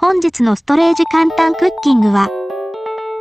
本日のストレージ簡単クッキングは、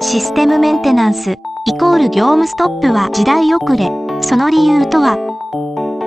システムメンテナンス、イコール業務ストップは時代遅れ、その理由とは、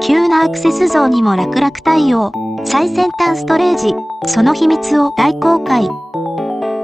急なアクセス像にも楽々対応、最先端ストレージ、その秘密を大公開。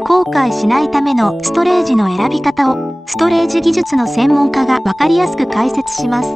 後悔しないためのストレージの選び方を、ストレージ技術の専門家がわかりやすく解説します。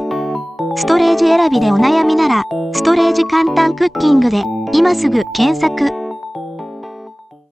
ストレージ選びでお悩みなら、ストレージ簡単クッキングで、今すぐ検索。